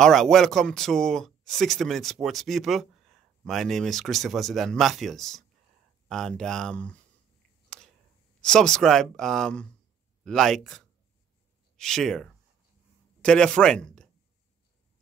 All right, welcome to 60 Minute Sports People. My name is Christopher Zidane Matthews. And um, subscribe, um, like, share. Tell your friend.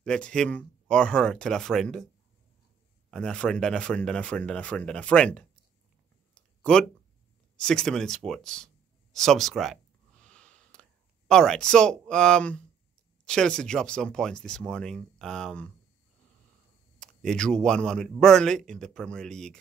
Let him or her tell a friend. And a friend, and a friend, and a friend, and a friend, and a friend. Good? 60 Minute Sports. Subscribe. All right, so um, Chelsea dropped some points this morning. Um, they drew 1 1 with Burnley in the Premier League.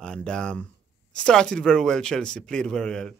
And um, started very well, Chelsea played very well.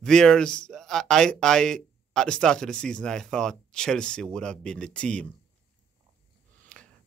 There's, I, I, at the start of the season, I thought Chelsea would have been the team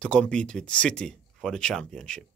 to compete with City for the championship.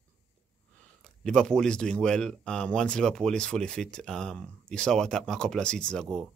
Liverpool is doing well. Um, once Liverpool is fully fit, um, you saw what happened a couple of seasons ago.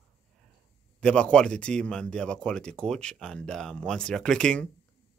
They have a quality team and they have a quality coach, and um, once they're clicking,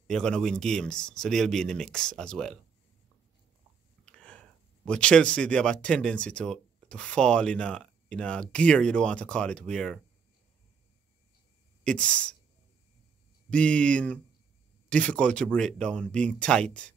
they're going to win games. So they'll be in the mix as well. But Chelsea, they have a tendency to to fall in a in a gear you don't want to call it, where it's being difficult to break down, being tight,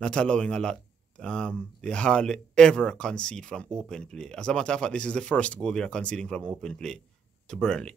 not allowing a lot. Um, they hardly ever concede from open play. As a matter of fact, this is the first goal they are conceding from open play to Burnley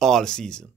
all season.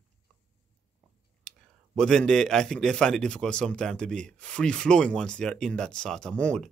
But then they, I think they find it difficult sometimes to be free flowing once they are in that sort of mode.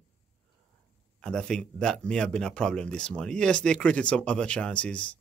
And I think that may have been a problem this morning. Yes, they created some other chances,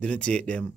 didn't take them.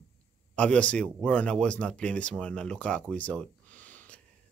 Obviously, Werner was not playing this morning and Lukaku is out.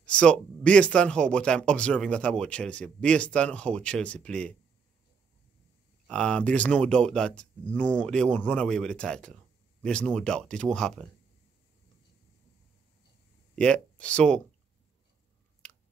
So, based on how, but I'm observing that about Chelsea, based on how Chelsea play, um, there's no doubt that no, they won't run away with the title. There's no doubt it won't happen. Yeah, so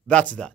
that's that.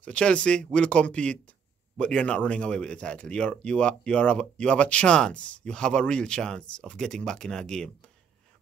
So Chelsea will compete, but you're not running away with the title. You're you are you are you have a chance. You have a real chance of getting back in a game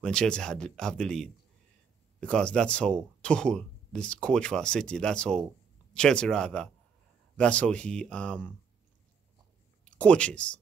when Chelsea had have the lead, because that's how Tuchel, this coach for City, that's how Chelsea rather, that's how he um coaches.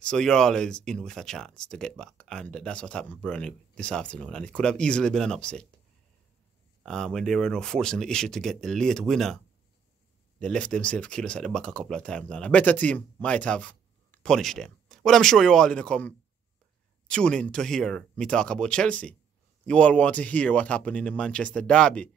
So you're always in with a chance to get back. And that's what happened Burnley this afternoon. And it could have easily been an upset. Um, when they were no forcing the issue to get the late winner, they left themselves killers at the back a couple of times. And a better team might have punished them. But I'm sure you're all to come tune in to hear me talk about Chelsea. You all want to hear what happened in the Manchester Derby.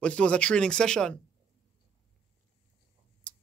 But it was a training session.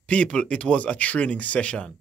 People, it was a training session.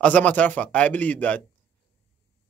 As a matter of fact, I believe that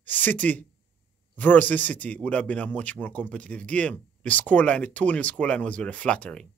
City versus City would have been a much more competitive game. The scoreline, the 2 0 scoreline was very flattering.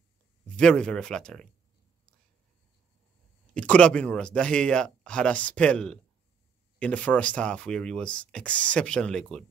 Very, very flattering. It could have been worse. Gea had a spell in the first half where he was exceptionally good.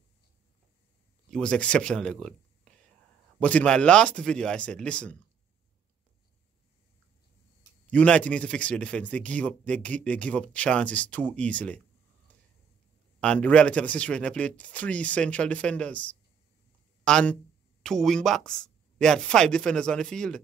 He was exceptionally good. But in my last video, I said, listen, United need to fix their defense. They give up they give, they give up chances too easily. And the reality of the situation, they played three central defenders and two wing backs. They had five defenders on the field.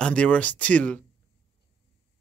And they were still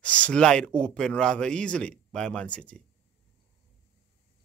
slide open rather easily by Man City.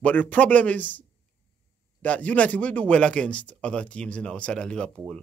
But the problem is that United will do well against other teams in outside of Liverpool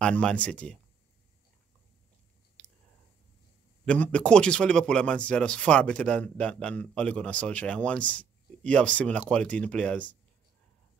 and Man City the, the coaches for Liverpool and Manchester are just far better than, than, than Ole Gunnar Solskjaer. And once you have similar quality in players,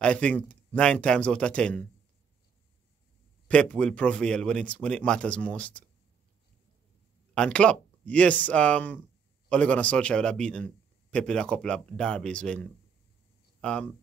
I think nine times out of ten, Pep will prevail when it's when it matters most. And Klopp, yes, um, Ole Gunnar Solskjaer would have beaten Pep in a couple of derbies when um,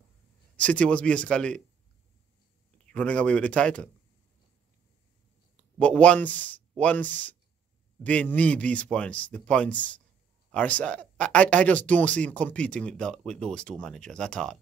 City was basically running away with the title. But once once they need these points. The points are. I, I just don't see him competing with the, with those two managers at all.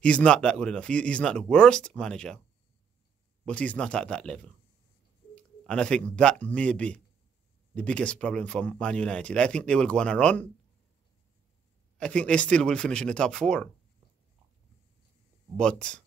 He's not that good enough. He, he's not the worst manager, but he's not at that level. And I think that may be the biggest problem for Man United. I think they will go on a run. I think they still will finish in the top four. But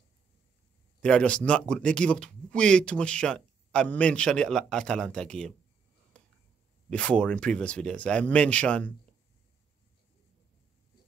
they are just not good. They give up way too much chance. I mentioned the Atalanta game before in previous videos. I mentioned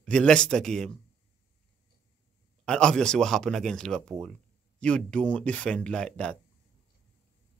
the Leicester game and obviously what happened against Liverpool, you don't defend like that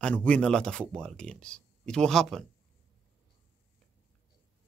and win a lot of football games. It won't happen.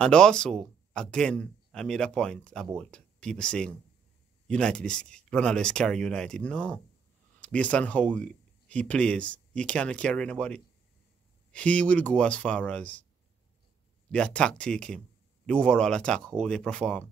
And also, again, I made a point about people saying United is Ronaldo is carrying United. No. Based on how he plays, he cannot carry anybody. He will go as far as the attack take him, the overall attack, how they perform.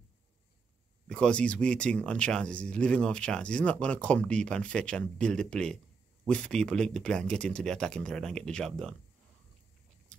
Because he's waiting on chances, he's living off chances. He's not going to come deep and fetch and build the play with people, link the play and get into the attacking third and get the job done.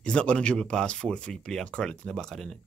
He's not going to dribble past 4 3 play and curl it in the back of the net.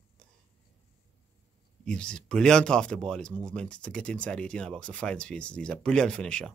He's brilliant off the ball, his movement to get inside the 18 box to find spaces. He's a brilliant finisher.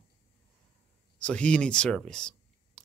So he needs service.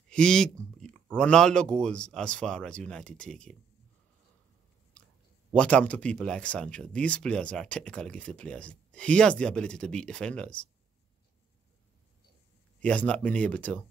He Ronaldo goes as far as United take him. What happened to people like Sancho? These players are technically gifted players. He has the ability to beat defenders. He has not been able to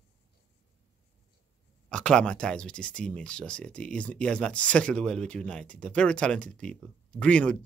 acclimatize with his teammates just yet. He, he has not settled well with United. They're very talented people. Greenwood,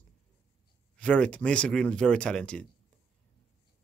very Mason Greenwood, very talented.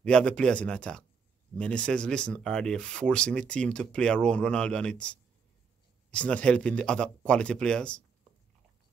They have the players in attack. Many says, listen, are they forcing the team to play around Ronaldo and it's it's not helping the other quality players?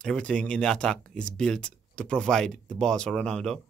Everything in the attack is built to provide the balls for Ronaldo,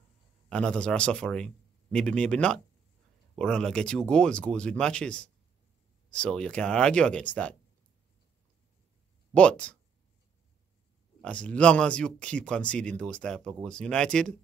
and others are suffering. Maybe, maybe not. But Ronaldo get you goals, goals with matches. So you can't argue against that. But as long as you keep conceding those type of goals, United,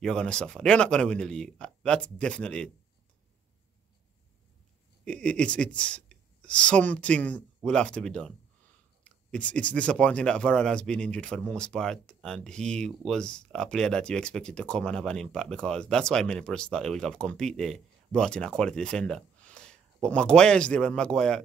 you're gonna suffer. They're not gonna win the league. That's definitely it it's it's something will have to be done. It's it's disappointing that Varane has been injured for the most part, and he was a player that you expected to come and have an impact because that's why many persons thought they would have compete there, brought in a quality defender. But Maguire is there, and Maguire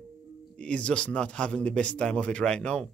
is just not having the best time of it right now.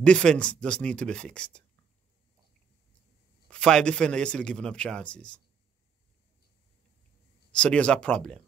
Defense just need to be fixed. Five defenders, you're still giving up chances. So there's a problem.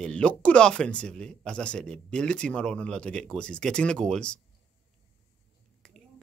They look good offensively. As I said, they build the team around Ronaldo to get goals. He's getting the goals.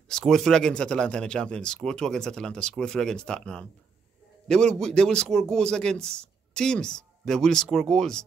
Score three against Atalanta in the Champions Score two against Atalanta. Score three against Tottenham. They will they will score goals against teams. They will score goals.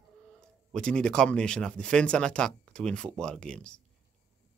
But you need a combination of defense and attack to win football games.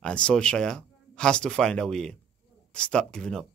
And Solskjaer has to find a way to stop giving up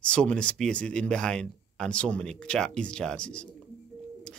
so many spaces in behind and so many easy chances.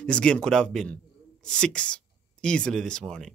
This game could have been six easily this morning.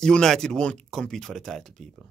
United won't compete for the title, people.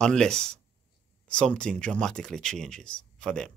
Unless something dramatically changes for them.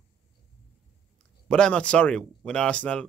But I'm not sorry. When Arsenal,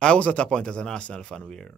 I was at a point as an Arsenal fan where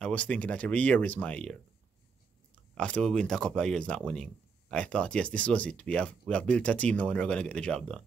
I was thinking that every year is my year. After we went a couple of years not winning, I thought, yes, this was it. We have we have built a team now and we're going to get the job done.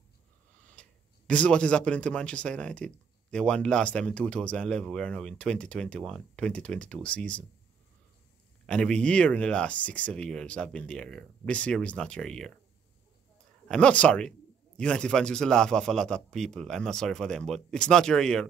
This is what is happening to Manchester United. They won last time in 2011. We are now in 2021, 2022 season. And every year in the last six, seven years, I've been there. This year is not your year. I'm not sorry. United fans used to laugh off a lot of people. I'm not sorry for them, but it's not your year.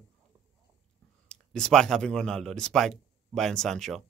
Despite having Ronaldo, despite buying Sancho,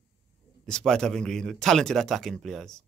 despite having Green, talented attacking players.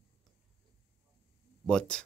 But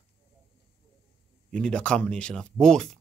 you need a combination of both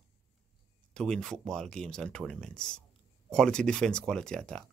to win football games and tournaments. Quality defense, quality attack.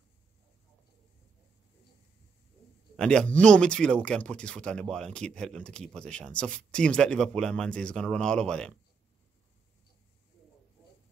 And they have no midfielder who can put his foot on the ball and keep help them to keep possession. So teams like Liverpool and Man City is going to run all over them.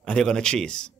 And they're going to chase.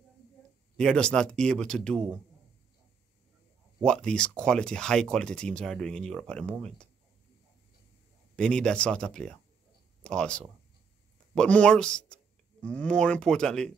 They are just not able to do what these quality, high quality teams are doing in Europe at the moment. They need that sort of player also. But most, more importantly,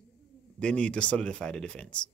they need to solidify the defense.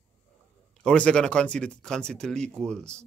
Or else they're going to concede, concede to leak goals.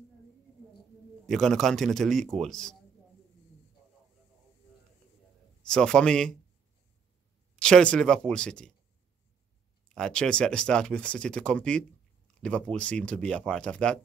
They're going to continue to leak goals. So for me, Chelsea, Liverpool, City. At Chelsea at the start with City to compete. Liverpool seem to be a part of that.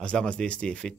As long as they stay fit,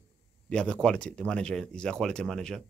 they have the quality. The manager is a quality manager.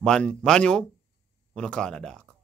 Man, Manu, corner dark.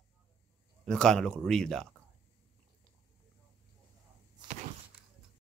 The look real dark.